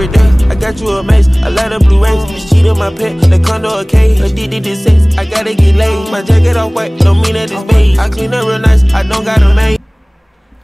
every day. I got you a mace, a lot of blue rays. This cheat on my pet, the condo a cage. Addicted to sex, I gotta get laid. My jacket off white, don't mean that it's beige. I clean up real nice, I don't got a maid.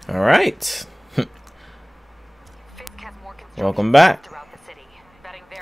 All right. Welcome back.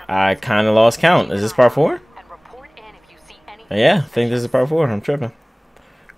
I kind of lost count. Is this part four? Yeah, I think this is part four. I'm tripping.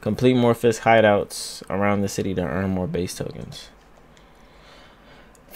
Complete more Fisk hideouts around the city to earn more base tokens.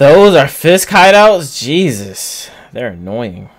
Those are Fisk hideouts? Jesus. They're annoying.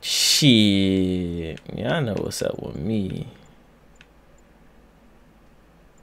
Shit. Y'all know what's up with me.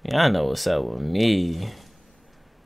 Y'all know what's up with me.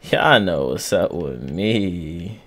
Y'all know what's up with me.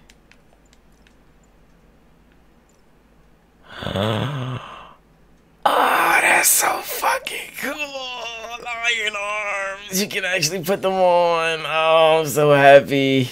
oh, that's so fucking cool. Iron arms. You can actually put them on. Oh, I'm so happy.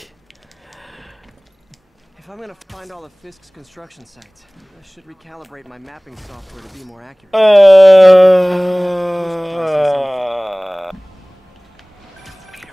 If I'm gonna find all of Fisk's construction sites, I should recalibrate my mapping software to be more accurate. Uh,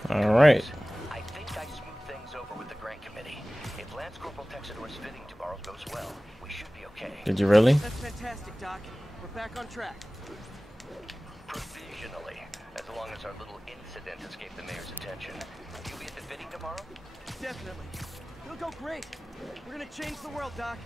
all right. I think I smoothed things over with the grant committee. If Lance Corporal Texidor's fitting tomorrow goes well, we should be okay. Did you really? That's fantastic, Doc. We're back on track. Provisionally, as long our little incident escaped the mayor's attention. You'll be at the fitting tomorrow? Definitely. It'll go great. We're gonna change the world, Doc.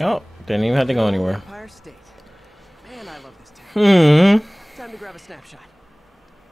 Oh, didn't even have to go anywhere. Empire State. Man, I love this town. Hmm. Time to grab a snapshot.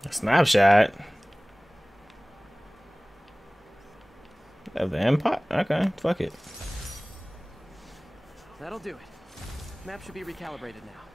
A snapshot of the empire. Okay, fuck it. That'll do it. Map should be recalibrated now.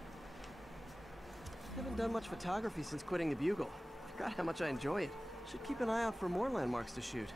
Haven't done much photography since quitting the Bugle. Forgot how much I enjoy it. Should keep an eye out for more landmarks to shoot.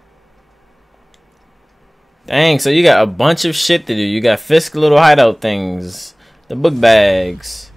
Dang, so you got a bunch of shit to do. You got Fisk little hideout things, the book bags,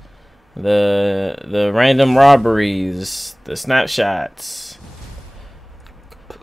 the the random robberies, the snapshots.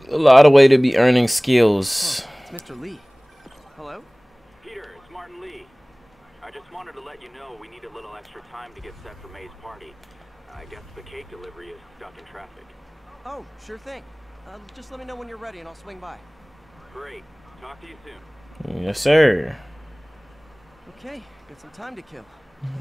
A lot of way to be earning skills. Oh, it's Mr. Lee. Hello? Peter, it's Martin Lee. I just wanted to let you know we need a little extra time to get set for May's party. I guess the cake delivery is stuck in traffic. Oh, sure thing. Uh, just let me know when you're ready and I'll swing by. Great. Talk to you soon. Yes, sir. Okay, got some time to kill.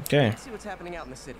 Okay. Let's see what's happening out in the city.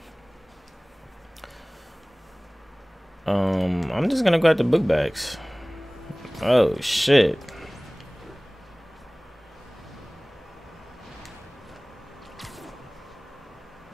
Um, I'm just gonna grab the book bags. Oh shit.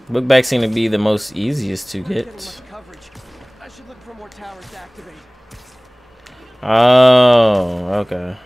Book bags seem to be the most easiest to get. I should look for more towers to activate. Oh, okay.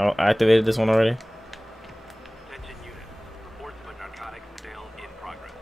Oh, I activated this one already. Attention unit. Reports of a narcotics sale in progress.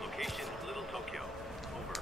Location, Little Tokyo. Over.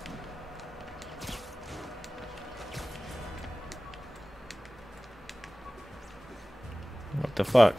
What the fuck?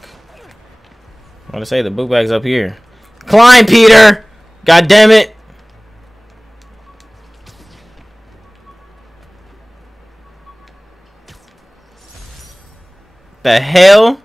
I want to say the book bag's up here. Climb, Peter! God damn it! The hell?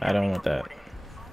I don't want that.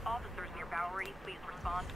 Officers near Bowery, please respond.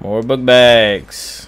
More book bags.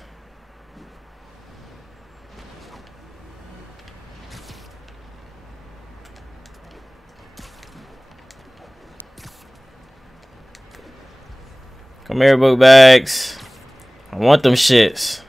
Come here, book bags. I want them shits.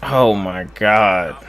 Oh my god.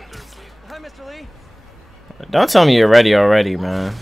Don't tell me you're ready already, man.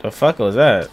The fuck was that?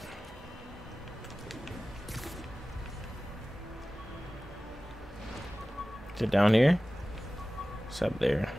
Is it down here? It's up there.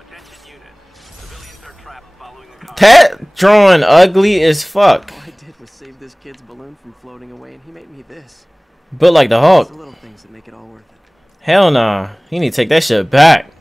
Attention unit. Civilians are trapped following the car. That drawing ugly as fuck. All I did was save this kid's balloon from floating away, and he made me this. Built like the Hulk. the little things that make it all worth it. Hell nah. He need to take that shit back.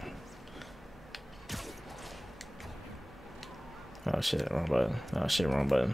Oh shit, wrong button. Oh shit, wrong button.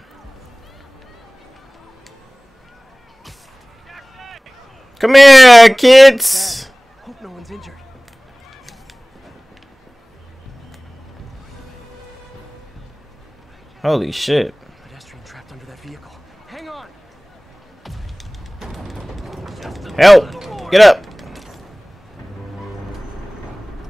Come here, kids. Hope no one's injured. Holy shit. Pedestrian trapped under that vehicle. Hang on. Help! Get up!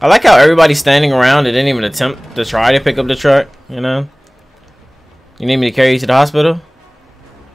I like how everybody's standing around and didn't even attempt to try to pick up the truck, you know? You need me to carry you to the hospital?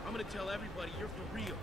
I'm gonna tell everybody you're for real.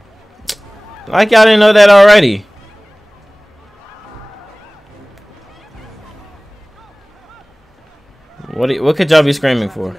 Like y'all didn't know that already. What you- what could y'all be screaming for?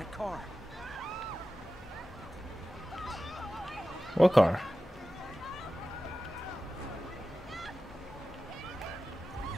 What car?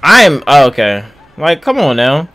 I am oh, okay. Like, come on now.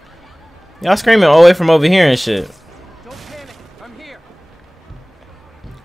Y'all screaming all the way from over here and shit.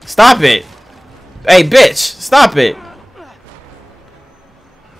Stop it! Hey, bitch! Stop it!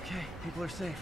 Okay, people are safe.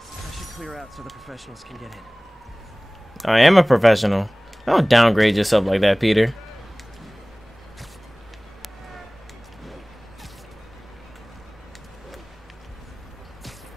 I should clear out so the professionals can get in. I am a professional. Don't downgrade yourself like that, Peter.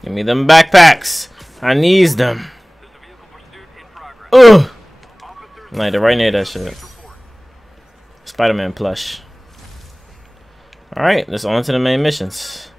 Give me them backpacks. I needs them. Ugh. Like, they're right near that shit. Spider-Man plush. Alright, let's on to the main missions.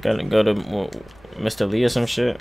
Gotta go to Mr. Lee or some shit.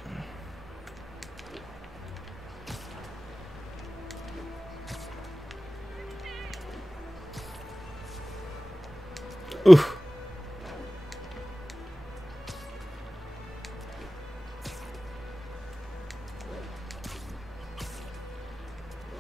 Ooh.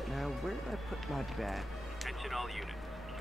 Now, where did I put my bag? Attention all units.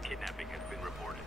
Kidnapping has been reported.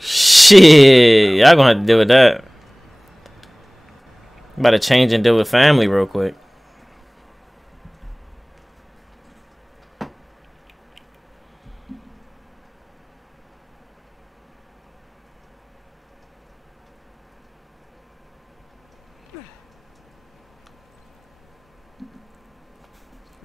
Shit, y'all gonna have to deal with that. About to change and deal with family real quick.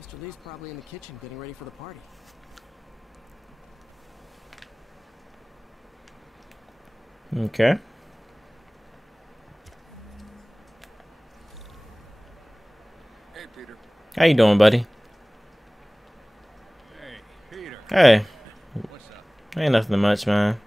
Mr. Lee's probably in the kitchen getting ready for the party. Okay. Hey, Peter. How you doing, buddy? Hey, Peter. Hey, What's up? ain't nothing much, man.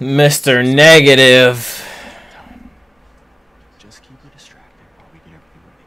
Mr. Negative. Just keep her distracted while we get everything ready.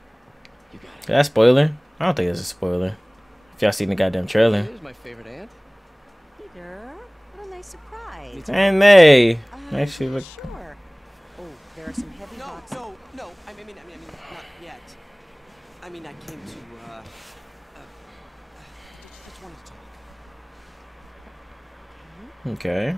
You got it. Is that a spoiler? I don't think it's a spoiler. If y'all seen the goddamn trailer. Here's my favorite aunt. Peter, what a nice surprise. And they Uh, actually look. Sure. Oh, there are some heavy No, boxes. no, no. I mean, I mean, I mean, not yet. I mean, I came to, uh, uh, just, just wanted to talk. Okay.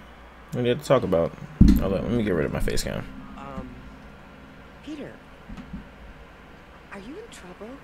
We need to talk about? Hold on, let me get rid of my face cam. Um, Peter, are you in trouble?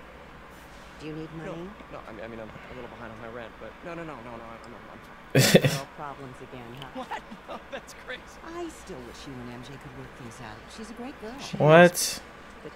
Do you need no, money? no. I mean, I mean, I'm a little behind on my rent, but no, no, no, no, no. I'm, I'm, I'm fine. Problems again, huh? What? No, that's crazy. I still wish you and MJ could work things out. She's a great girl. what?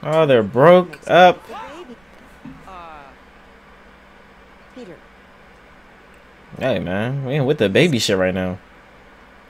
Oh, they're broke up. a good baby. Uh, Peter, Hey, man. We ain't with the baby shit right now.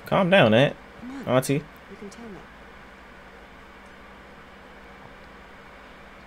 Calm down, Aunt. come. Auntie. You can tell me.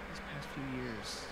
these past few years,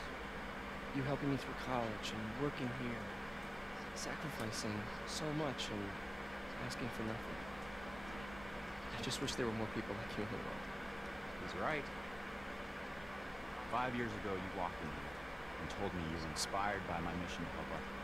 you helping me through college and working here, sacrificing so much and asking for nothing. I just wish there were more people like you in the world. He's right. Five years ago, you walked in here and told me you were inspired by my mission to help others.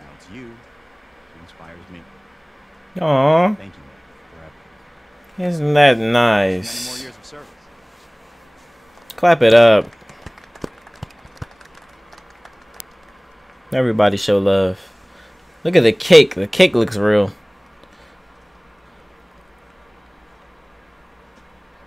Now it's you who inspires me. Aw, Thank you, Nick, for isn't that Many more nice? years of service. Clap it up. Everybody show love. Look at the cake. The cake looks real.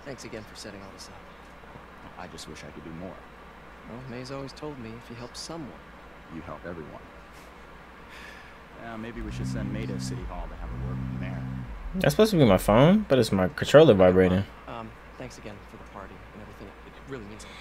Thanks again for setting all this up. I just wish I could do more. Well, May's always told me if you help someone, You help everyone. Uh, maybe we should send May to City Hall to have a word with the mayor. That's supposed to be my phone, but it's my controller vibrating. um, thanks again for the party and everything. It, it really means something.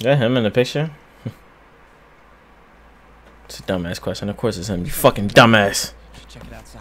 Is that him in the picture? It's a dumbass question. Of course it's him. You fucking dumbass. Should check it outside.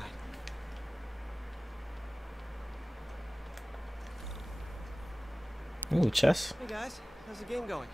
Ooh, chess. Hey guys, How's the game going?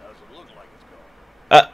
Doesn't look like it's going. Uh.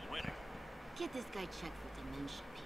Get this guy checked for dementia, Pete.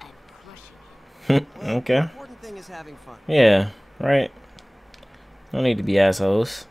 I'm crushing him. Well, okay. The important thing is having fun. Yeah, right. No need to be assholes.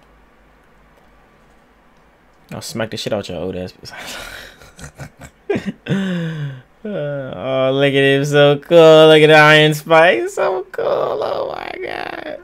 I'll smack the shit out your old ass. Uh, oh, look at him, so cool. Look at the Iron Spike, so cool. Oh my god.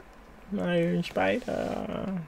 Iron Spider.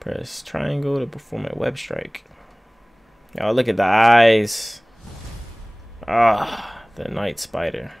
Press triangle to perform a web strike. Oh, look at the eyes. Ah, the Night Spider.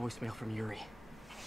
Voicemail from Yuri.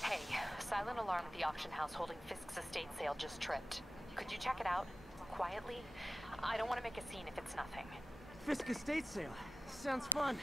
Hey, silent alarm at the auction house holding Fisk's estate sale just tripped. Could you check it out? Quietly? I don't want to make a scene if it's nothing. Fisk estate sale. Sounds fun.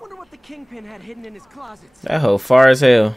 Wonder what the kingpin had hidden in his closets. That hoe far as hell.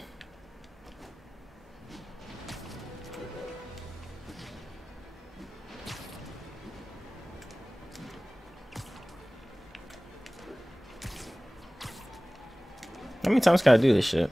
How many times can I do this shit?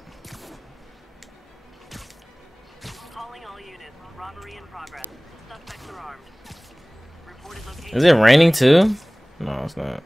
Is it raining too? No, it's not.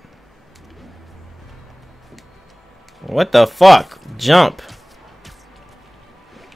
What the fuck? Jump.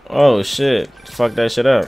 Oh shit. Fuck that shit up.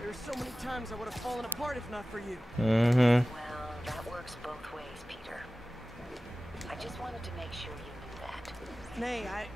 There are so many times I would have fallen apart if not for you. Mm-hmm. Well, that works both ways, Peter. I just wanted to make sure you knew that. Nay, I...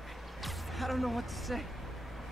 I don't know what to say.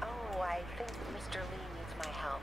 Oh, I think Mr. Lee needs my help.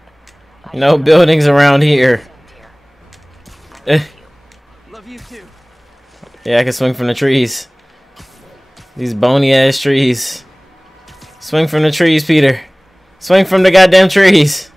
I No buildings around here. soon, love you. Love you too. Yeah, I can swing from the trees. These bony ass trees. Swing from the trees, Peter. Swing from the goddamn trees.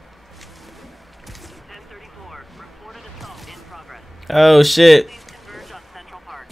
1034. Reported assault in progress. Oh shit. Please converge on Central Park.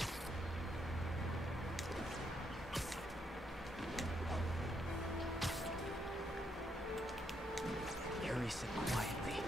Yuri said quietly.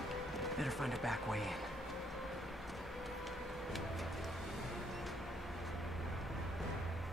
Better find a back way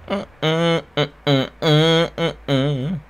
in. Mm, mm, mm, mm, mm, mm.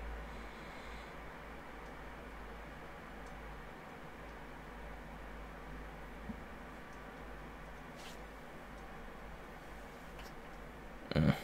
Mm.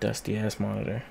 Dusty ass monitor.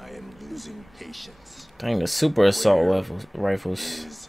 I am losing patience. Dang, the super assault rifles. rifles.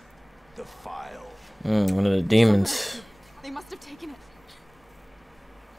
The file. Mm, one of the demons. They must have taken it.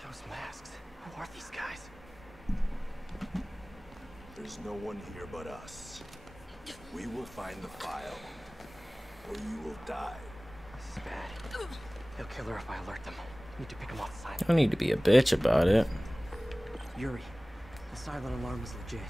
Those masks. Who are these guys? There's no one here but us. We will find the file, or you will die. This is bad. They'll kill her if I alert them. Need to pick them off silent. Don't need to be a bitch about it. Yuri, the silent alarm is legit.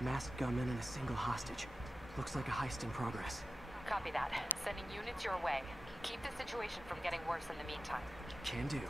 Masked gunman and a single hostage. Looks like a heist in progress. Copy that. Sending units your way. Keep the situation from getting worse in the meantime. Can do.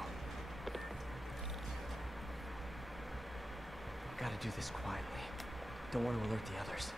Gotta do this quietly. Don't want to alert the others.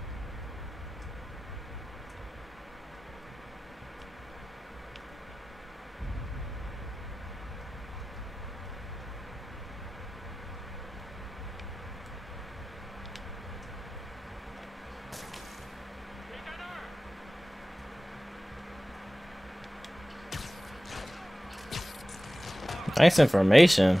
Nice information.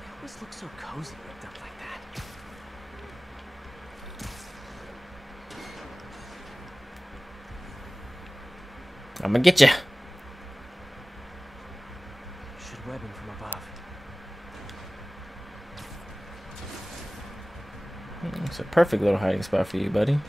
They always look so cozy like. I'm gonna get you. Should web him from above. It's a perfect little hiding spot for you, buddy.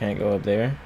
Can't go up there.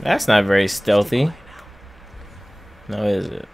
That's not very stealthy. No, is it?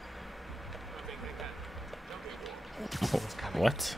What?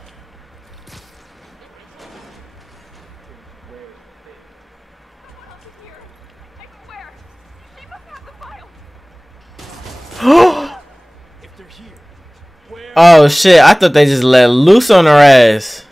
oh shit, I thought they just let loose on her ass.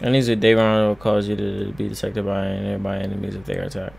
And these are Arnold will cause you to be detected by nearby enemies if they are attacked.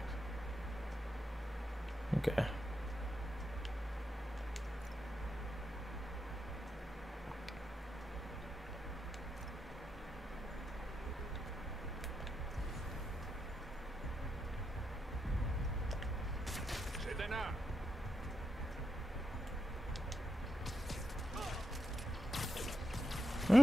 Okay.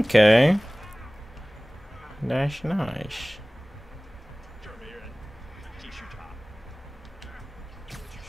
Okay. That's nice.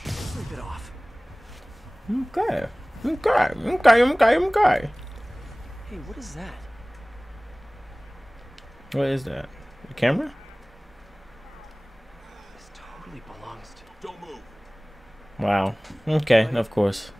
Sleep it off. Okay. Okay. Okay. Okay. Okay. Hey, what is that? What is that? The camera? This totally belongs to. Don't move. Wow. Okay. Of course.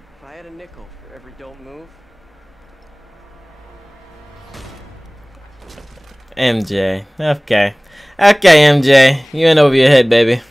MJ. Okay. Okay, MJ. You in over your head, baby.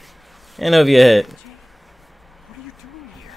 In over your head. what are you doing here?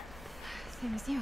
Same as you.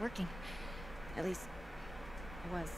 Working. At least, I was.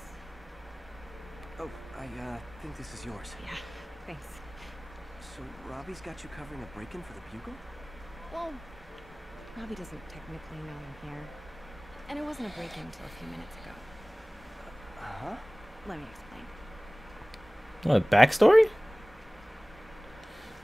Oh, I uh think this is yours. Yeah, thanks. So Robbie's got you covering a break-in for the Bugle? Well, Robbie doesn't technically know I'm here. And it wasn't a break-in until a few minutes ago. Uh huh. Let me explain. What, backstory?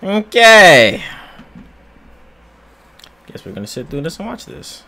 Okay. Guess we're gonna sit through this and watch this.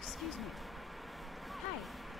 Excuse me. Hi,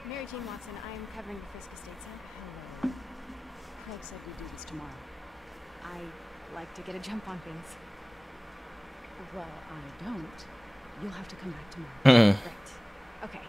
Mary Jane Watson. I am covering the Fisk Estate, sir. Hello. Craig said we do this tomorrow. I like to get a jump on things. Well, I don't. You'll have to come back tomorrow. Hmm. Right. Okay.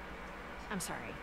I'm sorry.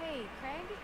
Hey, Craig?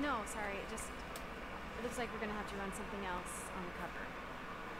No, sorry. It just it looks like we're gonna have to run something else on the cover.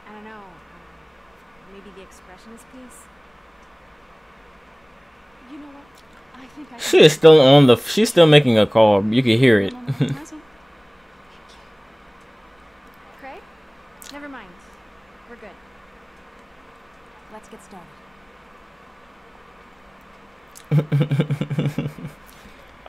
I don't know. um, Maybe the expressionist piece. You know what? I think I She is still on the. She's still making a call. You can hear it. Present. Craig? Never mind. We're good. Let's get started.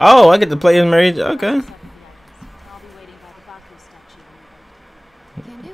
Oh, I get to play as Mary. Okay.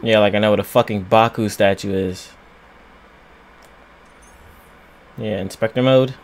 Yeah, like I know what a fucking Baku statue is. Yeah, inspector mode.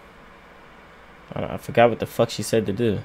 I, I forgot what the fuck she said to do.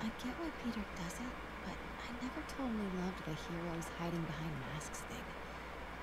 I get why Peter does it, but I never totally loved the heroes hiding behind masks thing.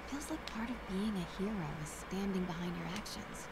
Feels like part of being a hero is standing behind your actions.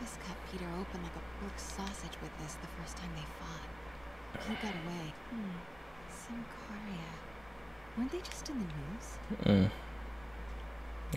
Fisk cut Peter open like a pork sausage with this the first time they fought. He got away. Hmm. Symkaria. Weren't they just in the news? Mm.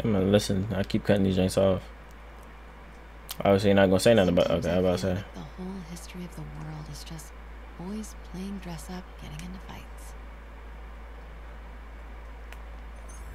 I'm gonna listen. I keep cutting these joints off. Obviously, you're not gonna say nothing about. Okay, I'm about to say. The whole history of the world is just boys playing dress up, getting into fights.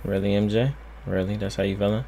Really, MJ? Really? That's how you feeling?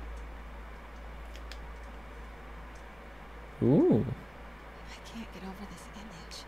Ooh. I can't get over this image.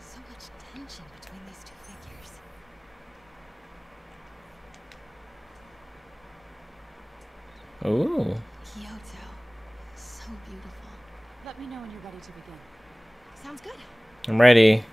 So much tension between these two figures. Ooh. Kyoto. So beautiful. Let me know when you're ready to begin. Sounds good. I'm ready.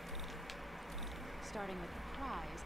Starting with the prize,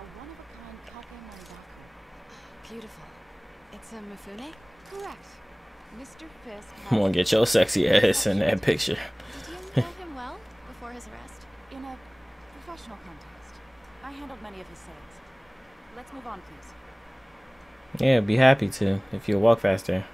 a one-of-a-kind Kaku Mangaku. Beautiful. It's a Mifune? Correct. Mr. Fisk I'm gonna get your sexy ass in that picture. Did you know him well before his arrest? in a professional context. I handled many of his sales. Let's move on, please. Yeah, be happy to if you'll walk faster.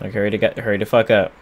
Like hurry to get hurry the fuck up.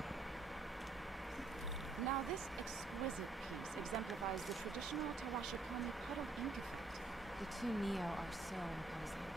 Now this exquisite piece exemplifies the traditional tarashikomi puddle ink effect. The two Nio are so imposing.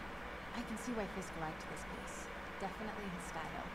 I can see why Fisk liked this piece. Definitely his style.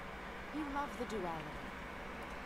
You love the duality.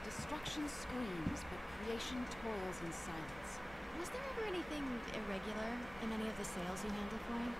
Destruction screams, but creation toils in silence. Was there ever anything irregular in any of the sales you handled for him?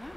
No.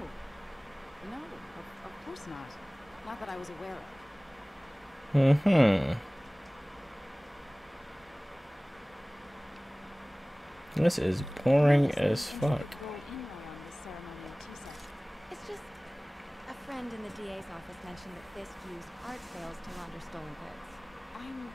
No, of, of course not. Not that I was aware of. Mm-hmm. This is boring as fuck. Roll in more on this ceremonial tea set. It's just a friend in the DA's office mentioned that Fisk used art sales to launder stolen goods. I'm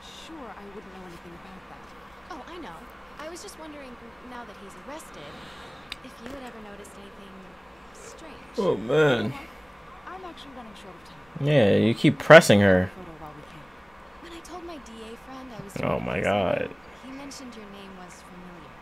sure I wouldn't know anything about that. Oh, I know. I was just wondering, now that he's arrested, if you had ever noticed anything strange. Oh man. I'm actually running short of time. Yeah, you keep pressing her. Photo while we can. When I told my DA friend I was Oh my god. he mentioned your name was familiar.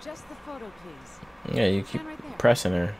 Just the photo, please. Yeah, you keep right pressing her.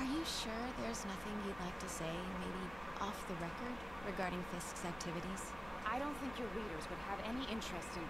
Are you sure there's nothing you'd like to say, maybe off the record, regarding Fisk's activities? I don't think your readers would have any interest in.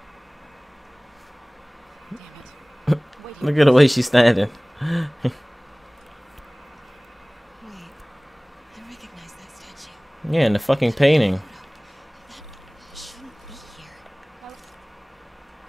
Damn it. Wait. Look at the way she's standing. Wait. I recognize that statue. Yeah, in the fucking painting. That shouldn't be here. Oh,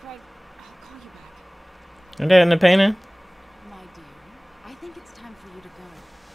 Craig, I'll call you back. Isn't that in the painting? My dear, I think it's time for you to go.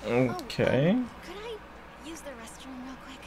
Oh, Okay. could I use the restroom real quick?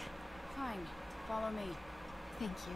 Fine. Follow me. Thank you.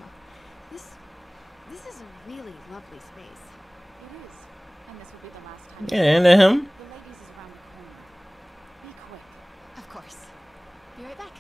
This this is a really lovely space. It is. And this will be the last time. Yeah, into uh, him. The ladies is around the corner. Be quick. Of course. Be right back.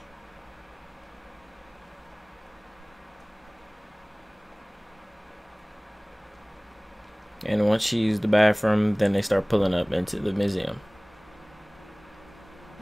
And once she used the bathroom, then they start pulling up into the museum.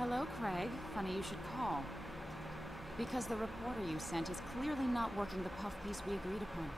Hello, Craig. Funny you should call. Because the reporter you sent is clearly not working the puff piece we agreed upon.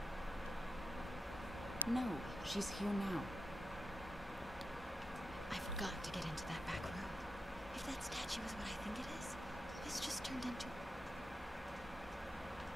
No, she's here now. I've got to get into that back room. If that statue is what I think it is, this just turned into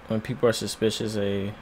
When people are suspicious, they a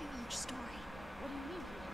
huge story. What do you mean you have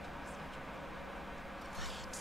Quiet.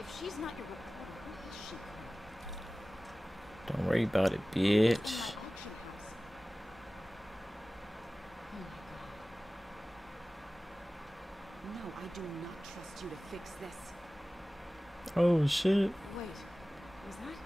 If she's not your reporter, who is she, Craig? don't worry about it, In bitch. my auction house. Oh my god. No, I do not trust you to fix this. Oh shit. Wait, was that?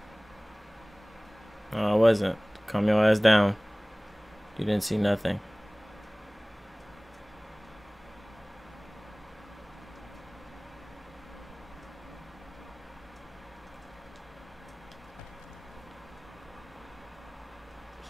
No, I wasn't. Calm your ass down. You didn't see nothing.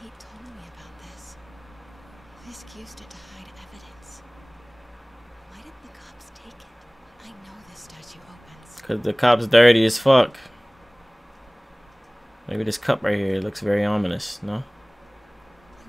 He told me about this. Fisk used it to hide evidence. Why did the cops take it? I know this statue The cop's dirty as fuck. Maybe this cup right here looks very ominous, no? I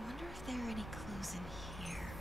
wonder if there are any clues in here.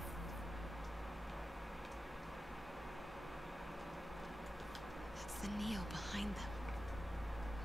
That's the Nio behind them.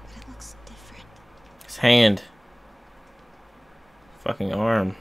But it looks different. His hand. Fucking arm.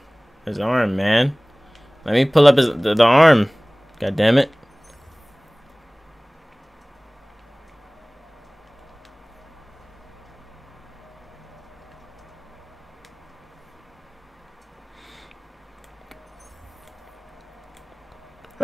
His arm, man. Let me pull up his the, the arm. God damn it.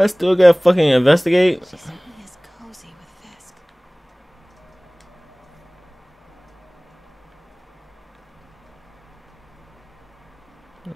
I still gotta fucking investigate. Cozy with Fisk.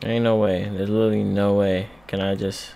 Ain't no way. There's literally no way. Can I just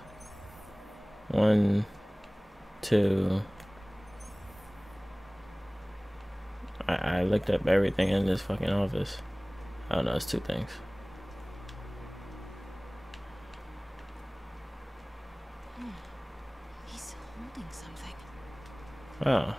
one, two? I I looked up everything in this fucking office. Oh, I don't know. It's two things. He's holding something. Oh.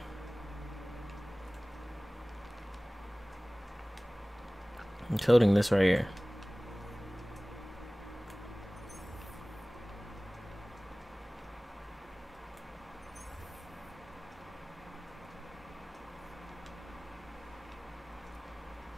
I'm holding this right here.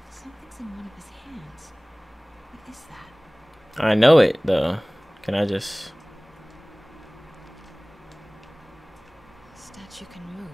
Something axe in one of his hands. What is that? I know it though. Can I just? Statue can move.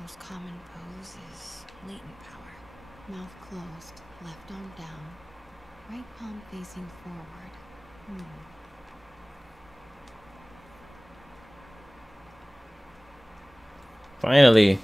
Most common pose is latent power. Mouth closed, left arm down, right palm facing forward. Hmm. Finally.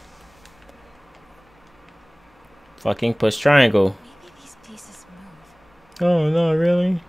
Fucking push triangle. Maybe these pieces move. Oh no, really?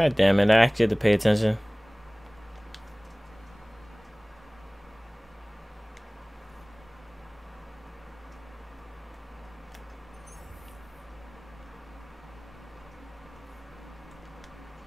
God damn it, I actually had to pay attention.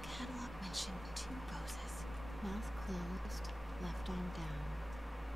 The catalog mentioned two poses. Mouth closed, left arm down,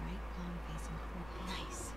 right palm facing forward. Nice.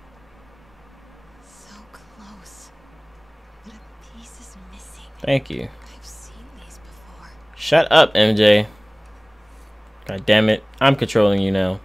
So close. But piece is missing. Thank you. I've seen these before. Shut up, MJ. God damn it. I'm controlling you now.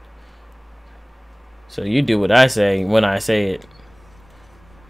So you do what I say when I say it.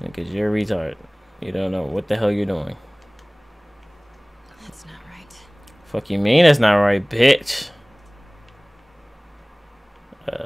Because you're a retard. You don't know what the hell you're doing. That's not right. Fuck you mean that's not right, bitch. Uh,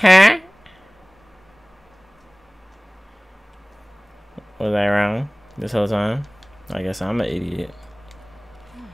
huh? Was I wrong this whole time? I guess I'm an idiot. Hmm.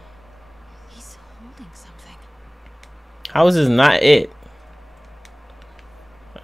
He's holding something. How is this not it?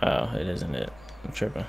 Oh, it isn't it. I'm tripping.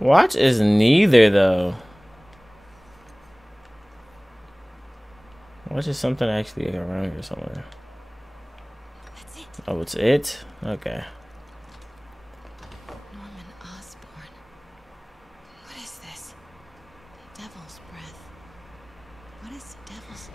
Watch is neither though. Watch is something actually around here somewhere. That's it. Oh, it's it? Okay. Norman Osborn. What is this? Devil's breath. What is devil's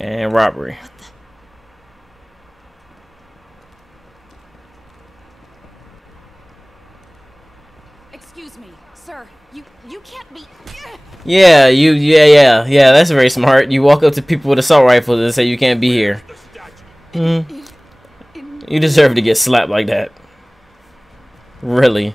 And robbery. Excuse me, sir. You you can't be. Yeah, you yeah, yeah, yeah, that's very smart. You walk up to people with assault rifles and say you can't be here. Mm. You deserve to get slapped like that. Really.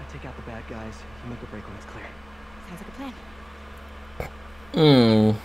I take out the bad guys. You make a break when it's clear. Sounds like a plan. Hmm.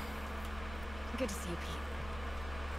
Good to see you, Pete.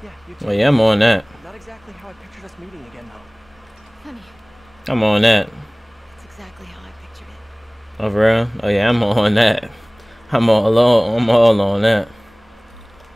Yeah, you too. Well, yeah, I'm on that. Not exactly how I pictured us meeting again, though. Funny. I'm on that. That's exactly how I pictured it. Oh, for? Oh, yeah, I'm on that. I'm all on. I'm all on that.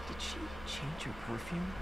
Did she change her perfume?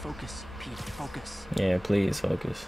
Focus, Pete. Focus. Yeah, please focus.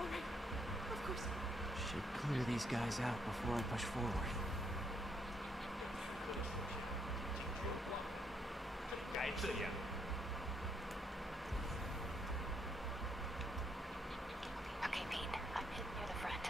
All right. Of course. Should clear these guys out before I push forward. Okay, Pete. I'm hidden near the front.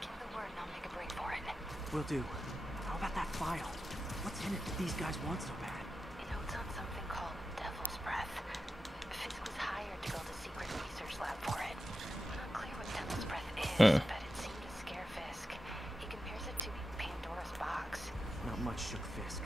Give the word and I'll make a break for it. Will do. How about that file? What's in it that these guys want so bad? It Notes on something called Devil's Breath. Fisk was hired to build a secret research lab for it. Not clear what Devil's Breath is, Hmm. but it seemed to scare Fisk. He compares it to Pandora's box. Not much shook Fisk.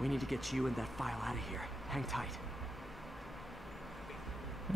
We need to get you and that file out of here. Hang tight.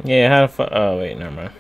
Yeah, how the fuck? Oh, wait, never mind.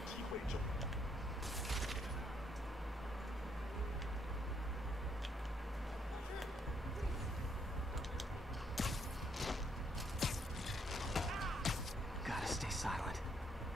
Gotta stay silent.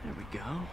There we go.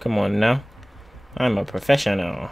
Come on now. I'm a professional.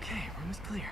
Okay, room is clear.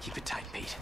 Keep it tight, Pete.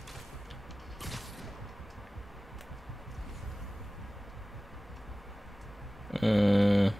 Mm.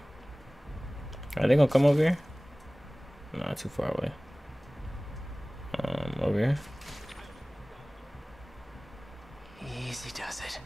Are they gonna come over here? Not too far away. Um, over here. Easy does it.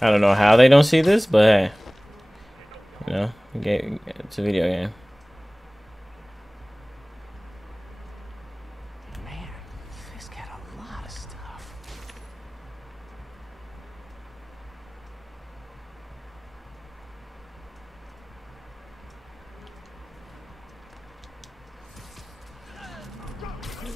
I don't know how they don't see this, but hey, you know, it's a video game. Man, Fisk had a lot of stuff.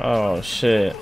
Oh shit.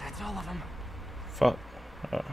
That's all of them. Fuck. Oh.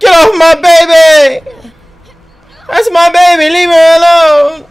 Get off my baby! That's my baby. Leave her alone.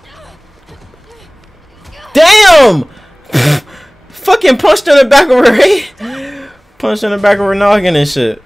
Damn! Fucking punched in the back of her head. Punched in the back of her noggin and shit.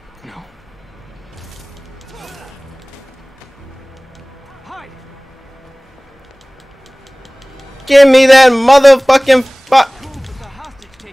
Give me that motherfucking fuck.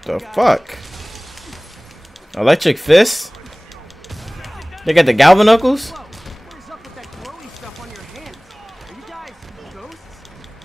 The fuck? Electric fist? They got the Galvanuckles?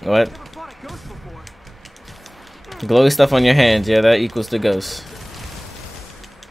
What glowy stuff on your hands? Yeah, that equals the ghost.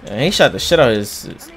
Yeah, he shot the shit out of his. his-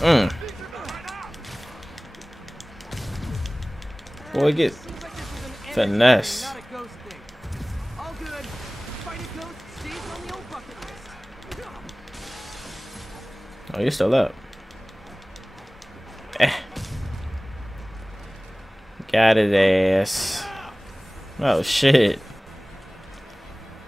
Mm. Boy, get finesse. Oh, you're still up. Eh. Got his ass. Oh shit.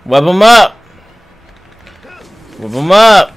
Web him up. Web him up.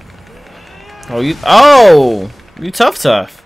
Oh you. Oh, you tough tough.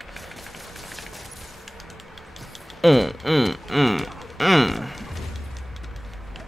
Mm mm mm mm.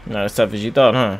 Not as tough as you thought, huh?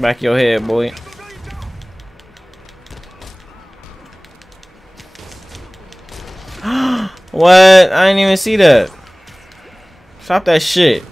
Back your head, boy. what? I didn't even see that. Stop that shit.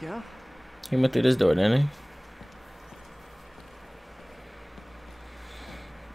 Was that? He went through this door, didn't he?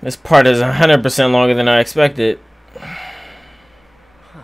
This part is 100% longer than I expected. Huh.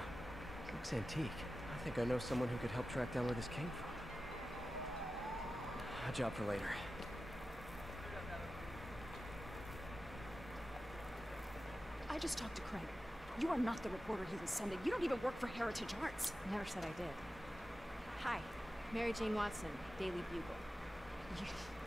Looks antique. I think I know someone who could help track down where this came from. A job for later. I just talked to Craig. You are not the reporter he was sending. You don't even work for Heritage Arts. Never said I did. Hi, Mary Jane Watson, Daily Bugle.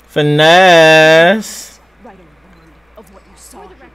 Finesse. Write a word of what you saw. For the record,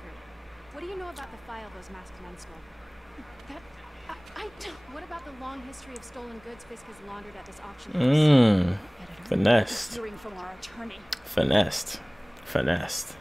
what do you know about the file those masked men stole? That I, I don't. What about the long history of stolen goods Fisk has laundered at this auction house? Mmm. Finessed. Hearing from our attorney. Finessed. Finessed.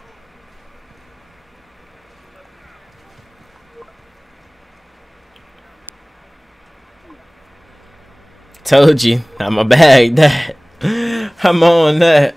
Told you. I'm a bag that. I'm on that.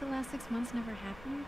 The last six months never happened?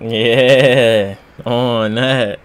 Yeah. On that.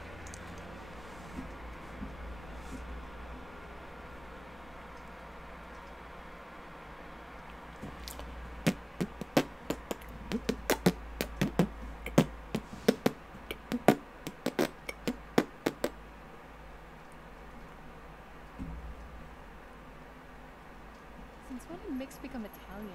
Since when did Mix become Italian?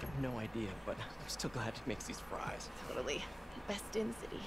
have no idea, but I'm still glad he makes these fries. Totally. Best in city.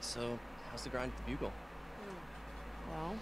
So, how's the grind at the Bugle? Well,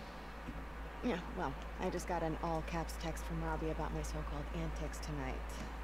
yeah, well, I just got an all caps text from Robbie about my so called antics tonight.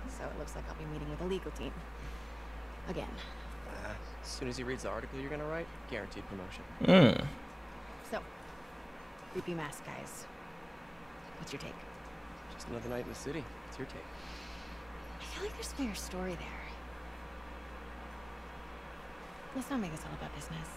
So it looks like I'll be meeting with a legal team. Again. Uh, as soon as he reads the article you're gonna write, guaranteed promotion. Mm. So, creepy mask guys. What's your take? Just another night in the city. What's your take? I feel like there's a bigger story there. Let's not make this all about business.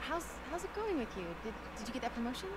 How's how's it going with you? Did did you get that promotion?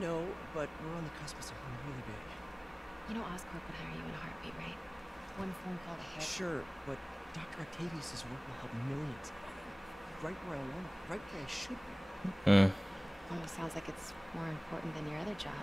No, but we're on the cusp of something really big. You know Oscorp would hire you in a heartbeat, right? One phone call ahead. Sure, but Dr. Octavius' work will help millions. Right where I want it, right where I should be. Mm. Almost sounds like it's more important than your other job.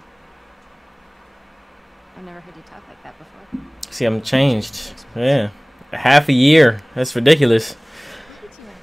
I've never heard you talk like that before. See, I'm changed. Yeah. Half a year. That's ridiculous.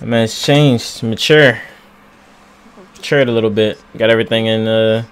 The it's changed, mature. Matured a little bit. Got everything in, uh,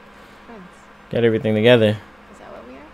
got everything together. Is that what we are?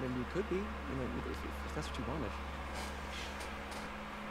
Maybe you could be, you know, if, if that's what you wanted.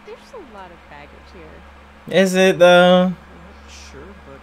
There's a lot of baggage here. Is it, though? Sure, but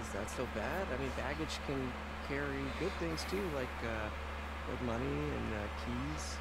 is that so bad? I mean, baggage can carry good things too, like uh, old money and uh, keys,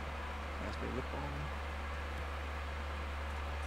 raspberry lip balm.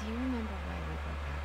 Do you remember why we broke up?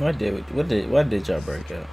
What did, what did, what did y'all break up? It?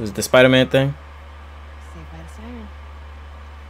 Was it the Spider-Man thing? Saved by the siren.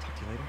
Talk to you later.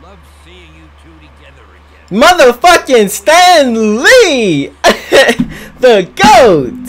Love seeing you two together again. Motherfucking Stan Lee! the GOAT!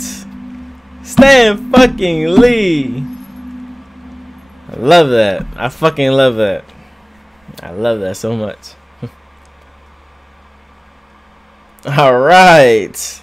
Stan fucking Lee! I love that. I fucking love that. I love that so much. Alright.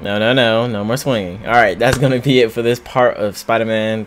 No, no, no. No more swinging. Alright, that's going to be it for this part of Spider-Man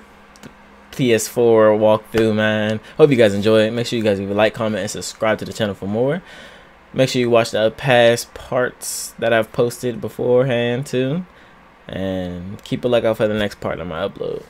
PS4 walkthrough, man. Hope you guys enjoy it. Make sure you guys leave a like, comment, and subscribe to the channel for more. Make sure you watch the past parts that I've posted beforehand too. And keep a lookout for the next part of my upload.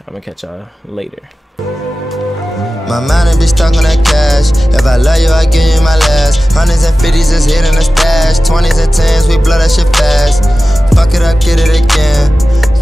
I'm gonna catch y'all later. My mind that cash. If I love you, I give you my last. Hundreds and fifties is hidden in the stash. Twenties and tens, we that shit fast. Fuck it get it again.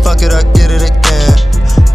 Fuck it get it again.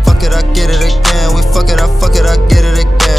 Fuck it get it again. We fuck it fuck it get it again.